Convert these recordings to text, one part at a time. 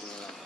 something like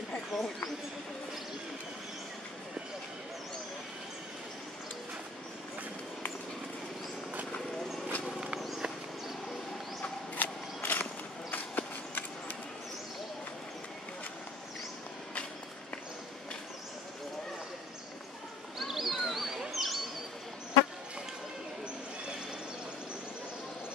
太高了。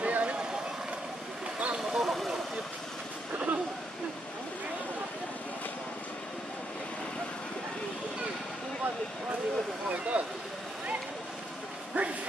I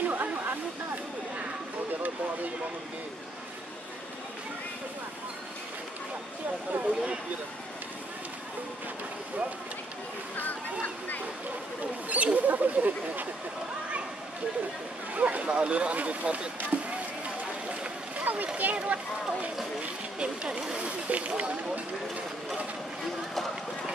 know, I know, I'm not done. Nah, lu anggit hati.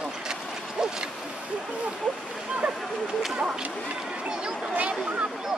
Đấy thì khi em học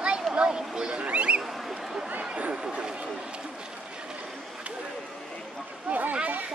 ấy rồi.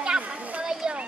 Chăm cười rồi.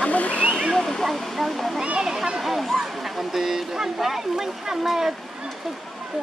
À, mình mua từ cái đâu giờ này là thăm em thì thăm cái mình thăm mê từ từ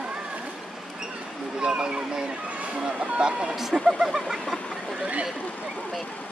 mình cái dao bay hôm nay này. Nó là bắt tác nó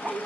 Anh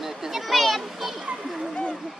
này cái.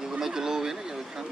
Dù cái mấy kilo ấy nó giờ không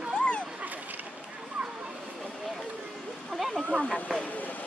biết này làm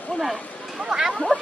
ôi này không ăn không có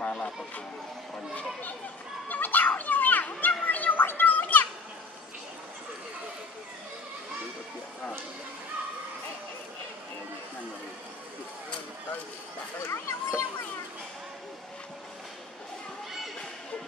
ba đi thì không Giật ba là có số.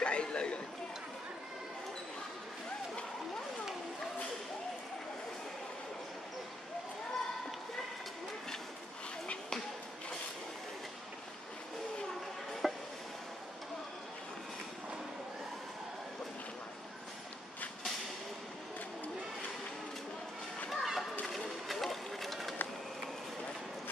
cay lời rồi tốt lagi đau cái thằng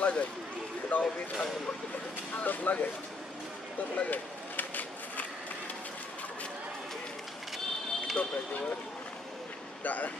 লাগাই এটাও আমি থাকি তোর লাগাই তোর লাগাই তোর দাঁড়া